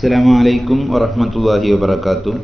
അസ്സലാമു അലൈക്കും വറഹ്മത്തുള്ളാഹി വബറകാതുഹു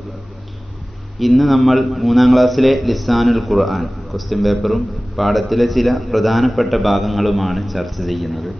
ഇന്ന് നമ്മൾ മൂന്നാം ക്ലാസ്സിലെ ലിസാനുൽ ഖുർആൻ ക്വസ്റ്റ്യൻ പേപ്പറും പാഠത്തിലെ ചില പ്രധാനപ്പെട്ട ഭാഗങ്ങളുമാണ് ചർച്ച ചെയ്യുന്നത്.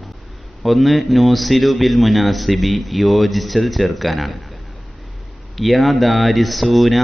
ഒന്ന് നോസിലു ബിൽ മുനാസിബി യോജിച്ചത് ചേർക്കാനാണ്. യാ ദാരിസൂന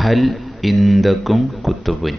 ഹൽ ഇന്ദക്കും കുത്തുബുൻ.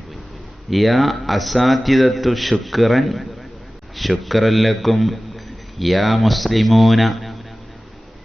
യാ അസാത്തിദത്തു ശുക്രൻ ശുക്രല്ലക്കും യാ മുസ്ലിമൂന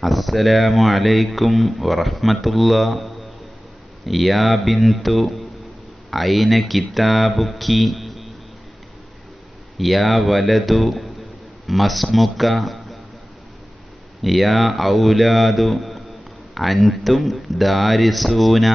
അസ്സലാമു അലൈക്കും വറഹ്മത്തുള്ള. യാ ബിന്തു ഐന കിതാബുക്കി? യാ വലതു മസ്മുക്ക? യാ ഔലാദു അൻതും ദാരിസൂന?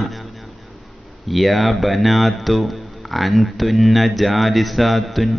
യാ ബനാത്തു അൻതുന്ന ജാലിസാത്തുൻ?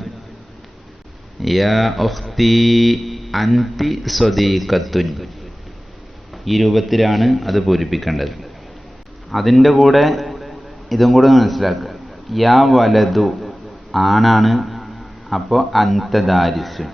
യാ ഉഖ്തി അൻതി സ്വദീഖത്തുൻ? ഈ രൂപത്തിലാണ് അത് പൂരിപ്പിക്കേണ്ടത്. അതിന്റെ കൂടെ ഇതും കൂടെ മനസ്സിലാക്കുക. യാ വലതു ആണാണ് അപ്പോൾ അന്തദാരിസു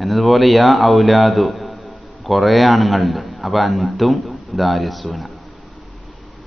എന്നതുപോലെ യാ ഔലാദു കുറേ ആണുങ്ങളുണ്ട് അപ്പോൾ അന്തും ദാരിസൂന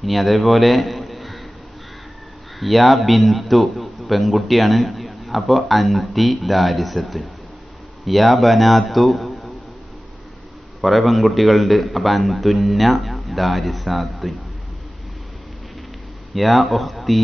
ഇനി അതേപോലെ യാ ബിന്തു പെൺകുട്ടിയാണ് അപ്പോൾ അന്തി ദാരിസത്തു യാ ബനാത്തു കുറേ പെൺകുട്ടികളുണ്ട്. അപ്പം അന്തുന്ന ദാരിസാത്തുൻ. യാ ഒഹ്തി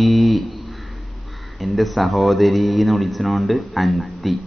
എന്റെ സഹോദരി എന്ന് വിളിച്ചതുകൊണ്ട് അന്തി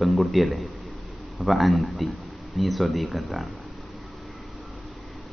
പെൺകുട്ടിയല്ലേ? അപ്പം അന്തി നീ സ്വദീകത്താണ്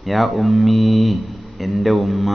യാ ഉമ്മി. എന്റെ ഉമ്മ.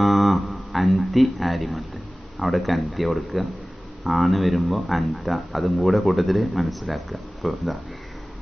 അന്തി ആരിമത്ത് അവിടെ അന്ത്യ കൊടുക്കുക ആണ് വരുമ്പോൾ അന്ത അതും കൂടെ കൂട്ടത്തിൽ മനസ്സിലാക്കുക ഇപ്പോൾ ഇതാ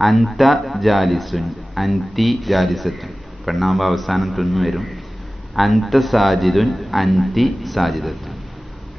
അന്ത ജാലിസുൻ അന്തി ജാലിസത്തു പെണ്ണാകുമ്പോൾ അവസാനം തുന്നു വരും. അന്ത സാജിദുൻ അന്തി സാജിദത്തു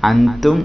അന്തും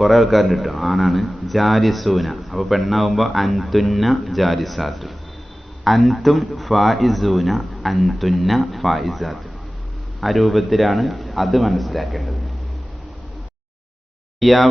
കുറേ ആൾക്കാരുണ്ട് കേട്ടോ ആണാണ്. ജാലിസൂന. അപ്പോൾ പെണ്ണാകുമ്പോൾ അന്തുന്ന ജാലിസാത്തു. അന്തും ഫായിസൂന അന്തുന്ന ഫായിസാത്തു ആ രൂപത്തിലാണ് അത് മനസ്സിലാക്കേണ്ടത്. യാ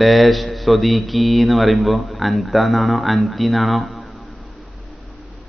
ഡാഷ് സ്വദീക്കി എന്ന് പറയുമ്പോൾ അന്ത എന്നാണോ അന്തി എന്നാണോ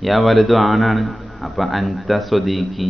യാ വലുതു ആണാണ് അപ്പൊ അന്ത സ്വദീഖി.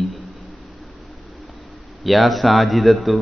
യാ സാജിദത്തു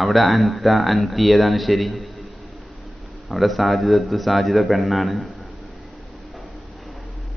അവിടെ അൻത അന്തി ഏതാണ് ശരി? അവിടെ സാജിദത്തു സാജിദ പെണ്ണാണ്.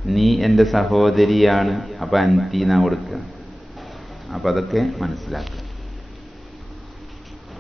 നീ എന്റെ സഹോദരിയാണ് അപ്പൊ അന്തി എന്നാ കൊടുക്കുക അപ്പൊ അതൊക്കെ മനസ്സിലാക്കുക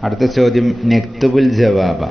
അടുത്ത ചോദ്യം നെക്തുബുൽ ജവാബ.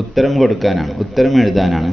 ഉത്തരം കൊടുക്കാനാണ് ഉത്തരം എഴുതാനാണ്.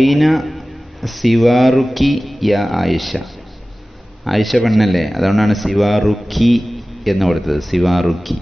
ഐന സിവാറുക്കി യ ആയിഷ. ആയിഷ പെണ്ണല്ലേ അതുകൊണ്ടാണ് സിവാറുക്കി എന്ന് കൊടുത്തത് സിവാറുക്കി.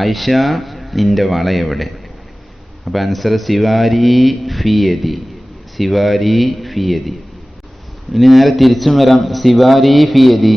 ആയിഷ നിന്റെ വള എവിടെ? അപ്പം ആൻസർ സിവാരി ഫിയതി സിവാരി ഫിയതി. ഇനി നേരെ തിരിച്ചും വരാം സിവാരി ഫിയതി.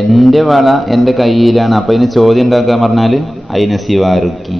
എന്റെ വള എന്റെ കയ്യിലാണ് അപ്പം ഇതിന് ചോദ്യം ഉണ്ടാക്കാൻ പറഞ്ഞാൽ അതിനെ സിവാറുക്കി.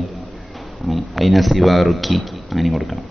അയിന സിവാറുക്കി അങ്ങനെ കൊടുക്കണം.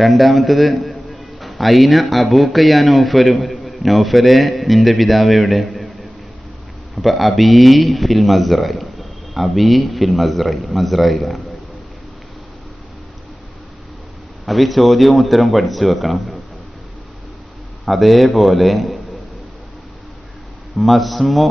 രണ്ടാമത്തത് അയിന അബൂക്കയ്യാ നൗഫലു നൗഫലെ നിന്റെ പിതാവയുടെ അപ്പൊ അബീ ഫിൽ മസ്റായി അബി ഫിൽ മസ്റായി മസ്റായിലാണ്. അബി ചോദ്യവും ഉത്തരവും പഠിച്ചു വെക്കണം. അതേപോലെ മസ്മു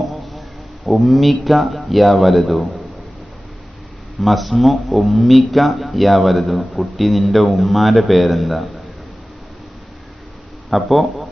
ഉമ്മിക്ക യാ വലതു മസ്മു ഉമ്മിക്ക യാ വലതു. കുട്ടി നിന്റെ ഉമ്മാന്റെ പേരെന്താ? അപ്പോ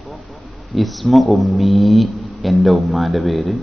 ഇസ്മു ഉമ്മി എന്റെ ഉമ്മാന്റെ പേര്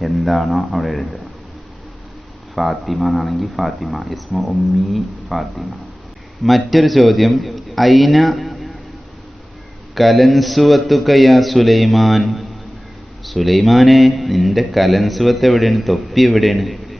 എന്താണോ അവിടെ എഴുതുക. ഫാത്തിമ എന്നാണെങ്കിൽ ഫാത്തിമ. ഇസ്മു ഉമ്മി ഫാത്തിമ. മറ്റൊരു ചോദ്യം. ഐന കലൻസുവത്തുക്ക യാ സുലൈമാൻ? സുലൈമാനെ നിന്റെ കലൻസുവത്ത് എവിടെയാണ്? തൊപ്പി എവിടെയാണ്?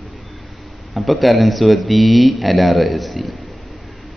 അപ്പൊ കലൻസുവത്തി അല റഹസി.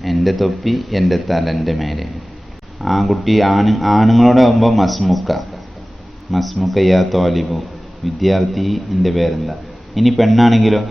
എന്റെ തൊപ്പി എന്റെ തലന്റെ മേലെ. ആൺകുട്ടി ആണ് ആണുങ്ങളോടാകുമ്പോൾ മസ്മുക്ക മസ്മുക്ക. യാ തോലിബു. വിദ്യാർത്ഥി എന്റെ പേരെന്താ? ഇനി പെണ്ണാണെങ്കിലോ?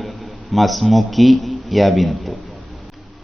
മസ്മുക്കി യാ ബിന്തു.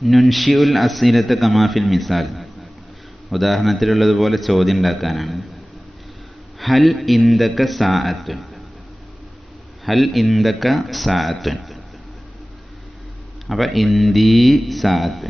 നുൻഷിഉൽ അസീലത്തെ കമാഫിൽ മിസാൽ. ഉദാഹരണത്തിലുള്ളതുപോലെ ചോദ്യം ഉണ്ടാക്കാനാണ് ഹൽ ഇന്ദക്ക സാഅത്തുൻ. ഹൽ ഇന്ദക്ക സാഅത്തുൻ. അപ്പൊ ഇന്ദി സാത്ത്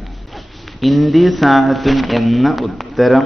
ഇന്ദി സാത്ത് എന്ന ഉത്തരം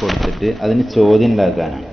കൊടുത്തിട്ട് അതിന് ചോദ്യം ഉണ്ടാക്കാനാണ്.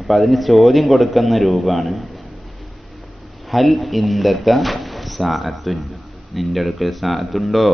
അപ്പം അതിന് ചോദ്യം കൊടുക്കുന്ന രൂപമാണ് ഹൽ ഇന്ദക്ക സാത്തുൻ. നിന്റെ അടുക്കൽ സാത്തുണ്ടോ?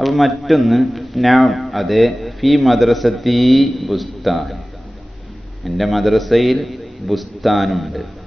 അപ്പൊ മറ്റൊന്ന് ഞാൻ അതെ ഫി മദ്രസത്തി ബുസ്താൻ. എന്റെ മദ്രസയിൽ ബുസ്താനുണ്ട്.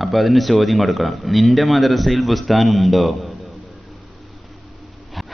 അപ്പൊ അതിന് ചോദ്യം കൊടുക്കണം. നിന്റെ മദ്രസയിൽ ബുസ്താനുണ്ടോ?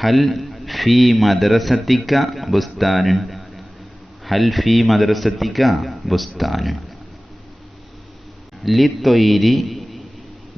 ഹൽ ഫി മദ്രസത്തിക്ക ബുസ്താനുൻ ഹൽ ഫി മദ്രസത്തിക്ക ബുസ്താനുൻ ലിത്തൊയിരി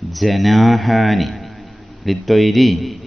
ജനാഹാനി. ലിത്തൊയിരി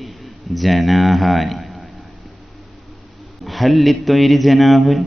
ജനാഹാനി. ഹൽ ലിത്തൊയിരി ജനാഹുൻ.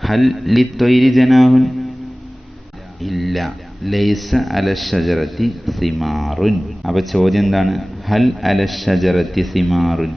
ഹൽ ലിത്തൊയിരി ജനാഹുൻ. ഇല്ല. ലൈസ അല സിമാറുൻ. അപ്പൊ ചോദ്യം എന്താണ്? ഹൽ അല ഷജറത്തി സിമാറുൻ.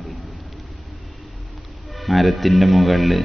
മരത്തിന്റെ മുകളിൽ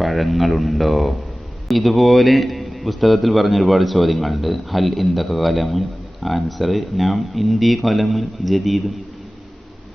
പഴങ്ങളുണ്ടോ? ഇതുപോലെ പുസ്തകത്തിൽ പറഞ്ഞ ഒരുപാട് ചോദ്യങ്ങളുണ്ട്. ഹൽ ഇന്തക കലമുൻ. ആൻസർ നാം ഇന്ദി കലമുൻ ജദീദും.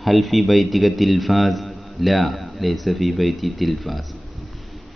ഹൽ ഫി ബൈത്തിക തിൽഫാസ്. ലാ ലൈസ ഫി ബൈത്തി തിൽഫാസ്.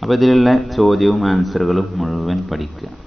അപ്പോൾ ഇതിലുള്ള ചോദ്യവും ആൻസറുകളും മുഴുവൻ പഠിക്കുക.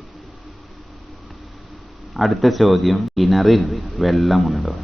അടുത്ത ചോദ്യം കിണറിൽ വെള്ളമുണ്ടോ?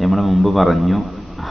നമ്മൾ മുമ്പ് പറഞ്ഞു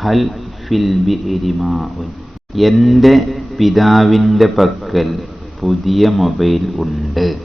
ഹൽ ഫിൽ ബി എരിമാഉൻ എന്റെ പിതാവിന്റെ പക്കൽ പുതിയ മൊബൈൽ ഉണ്ട്.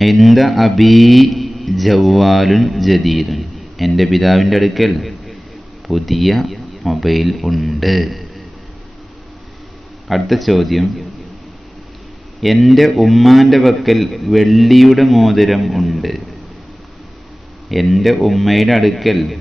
എന്ത അബീ ജവാലുൻ ജദീദുൻ എന്റെ പിതാവിന്റെ അടുക്കൽ പുതിയ മൊബൈൽ ഉണ്ട്. അടുത്ത ചോദ്യം എന്റെ ഉമ്മാന്റെ പക്കൽ വെള്ളിയുടെ മോതിരം ഉണ്ട്. എന്റെ ഉമ്മയുടെ അടുക്കൽ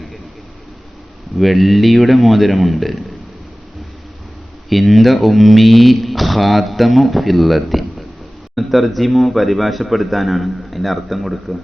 വെള്ളിയുടെ മോതിരമുണ്ട്. ഇന്ത ഉമ്മി ഹാത്തമു ഫില്ലത്തി. തർജിമു പരിഭാഷപ്പെടുത്താനാണ് അതിന്റെ അർത്ഥം കൊടുക്കുക.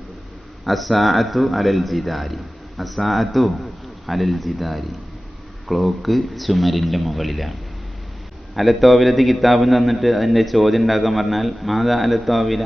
അസാഅത്തു അലൽ ജിദാരി. അസാഅത്തു അലൽ ജിദാരി. ക്ലോക്ക് ചുമരിന്റെ മുകളിലാണ്. അലത്തോവിലത്ത് കിതാബ് തന്നിട്ട് അതിന്റെ ചോദ്യം ഉണ്ടാക്കാൻ പറഞ്ഞാൽ മാതാ അലത്തോവില?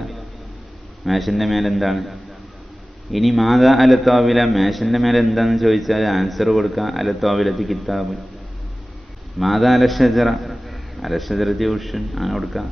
മേശന്റെ മേലെന്താണ്? ഇനി മാതാ അലത്തോവില? മേശന്റെ മേലെ എന്താണെന്ന് ചോദിച്ചാൽ ആൻസർ കൊടുക്കുക അലത്തോവിലത്ത് കിതാബ്. മാതാ അലഷജറ? അലഷജറത്തി ഉഷൻ അങ്ങനെ കൊടുക്കുക.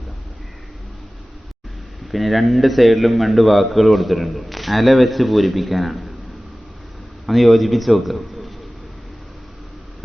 പിന്നെ രണ്ട് സൈഡിലും രണ്ട് വാക്കുകൾ കൊടുത്തിട്ടുണ്ട്. അല വെച്ച് പൂരിപ്പിക്കാനാണ്. ഒന്ന് യോജിപ്പിച്ച് നോക്കുക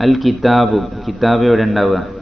അൽ കിതാബു. കിതാബ് എവിടെ ഉണ്ടാവുക?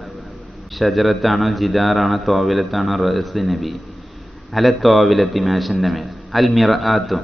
ഷജറത്താണോ ജിദാറാണോ തോവിലത്താണോ റസ് നബി. അല തോവിലത്തി മേശന്റെ മേൽ. അൽ മിറ ആത്തും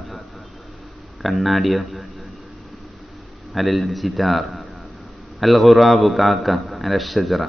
കണ്ണാടിയോ? അലൽ ജിദാർ. അൽ ഖുറാബു കാക്ക. അല ഷജറ.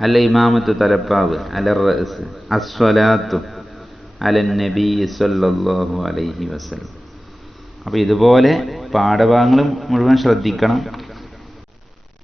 അല്ല ഇമാമത്തു തലപ്പാവ്. അല റസ് അസ്വലാത്തു അല നബി അലൈഹി വസ്ലം അപ്പോൾ ഇതുപോലെ പാഠഭാഗങ്ങളും മുഴുവൻ ശ്രദ്ധിക്കണം.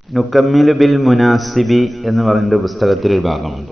നുക്കമ്മിലു ബിൽ മുനാസിബി എന്ന് പറയുന്ന പുസ്തകത്തിൽ ഒരു ഭാഗമുണ്ട്.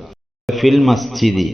ഫിൽ മസ്ജിദി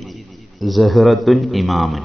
ജഹ്റത്തുൻ ഇമാമൻ.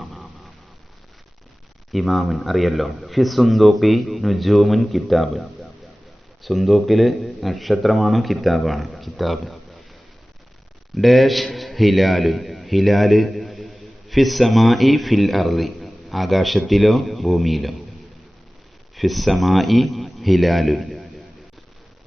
ഇമാമൻ അറിയല്ലോ? ഫി സുന്ദൂക്കി നുജൂമുൻ കിതാബ് സുന്ദൂക്കിൽ നക്ഷത്രമാണോ കിതാബാണ് കിതാബ്. ഡാഷ് ഹിലാലു ഹിലാൽ സമാഇ ഫിൽ അർളി ആകാശത്തിലോ ഭൂമിയിലോ. ഫിസ്സമായി ഹിലാലു.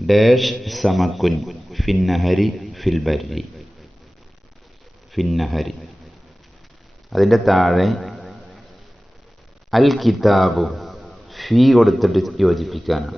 ഡാഷ് സമക്കുൻ ഫിന്നഹരി ഫിൽ ബരി ഫിന്നഹരി. അതിന്റെ താഴെ അൽ കിതാബു ഫീ കൊടുത്തിട്ട് യോജിപ്പിക്കാനാണ്.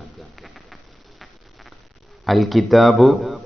അൽ കിതാബു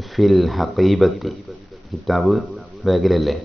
ഫിൽ ഹക്കീബത്തി കിതാബ് ബാഗിലല്ലേ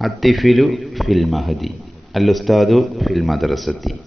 അത്തിഫിലു ഫിൽ മഹദി. അൽ ഉസ്താദു ഫിൽ മദ്രസത്തി.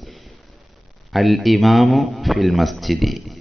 അൽ ഇമാമു ഫിൽ മസ്ജിദി.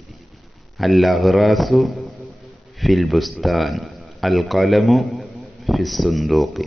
അൽ അഹ്റാസു ഫിൽ ബുസ്താൻ അൽ കലമു സുന്ദൂഖ്.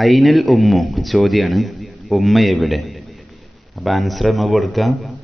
ഐനൽ ഉമ്മു ചോദ്യമാണ് ഉമ്മ എവിടെ? അപ്പം ആൻസർ നമുക്ക് കൊടുക്കാം.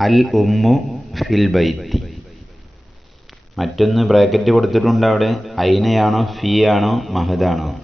അൽ ഉമ്മു ഫിൽ ബൈത്തി. മറ്റൊന്ന് ബ്രാക്കറ്റ് കൊടുത്തിട്ടുണ്ട് അവിടെ. ഐനയാണോ ഫീ ആണോ മഹദാണോ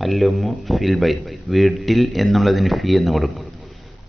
അല്ലുമ്മു ഫിൽ ബൈ വീട്ടിൽ എന്നുള്ളതിന് ഫീ എന്ന് കൊടുക്കും.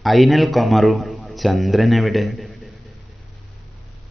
ഐനൽ കമറു ചന്ദ്രൻ എവിടെ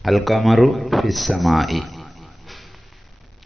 അൽ കമറു ഫിസ്സമായി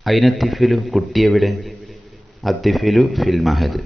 അയിനത്തിഫിലു കുട്ടി എവിടെ അത്തിഫിലു ഫിൽ മഹദ്.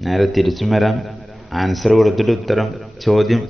നേരെ തിരിച്ചും വരാം. ആൻസർ കൊടുത്തിട്ട് ഉത്തരം ചോദ്യം.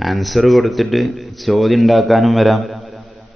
ആൻസർ കൊടുത്തിട്ട് ചോദ്യം ഉണ്ടാക്കാനും വരാം.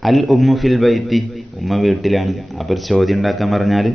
അൽ ഉമ്മു ഫിൽ ബൈത്തി. ഉമ്മ വീട്ടിലാണ്. അപ്പൊ ചോദ്യം ഉണ്ടാക്കാൻ പറഞ്ഞാൽ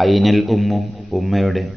ഐനൽ ഉമ്മു ഉമ്മയുടെ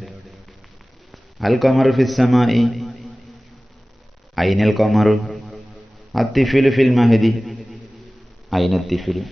അൽ കമർ ഫിസ്സമായി ഐനൽ കമറു അത്തിഫിൽ ഫിൽ മഹദി. ഐനത്തിഫിൽ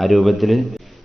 ആ രൂപത്തിൽ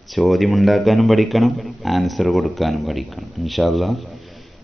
ചോദ്യമുണ്ടാക്കാനും പഠിക്കണം ആൻസർ കൊടുക്കാനും പഠിക്കണം. ഇൻഷാല്ല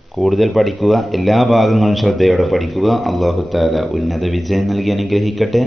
കൂടുതൽ പഠിക്കുക എല്ലാ ഭാഗങ്ങളും ശ്രദ്ധയോടെ പഠിക്കുക. അള്ളാഹു താല ഉന്നത വിജയം നൽകി അനുഗ്രഹിക്കട്ടെ.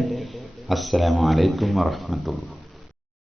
അസ്സലാമലൈക്കും വറഹമത്തുള്ള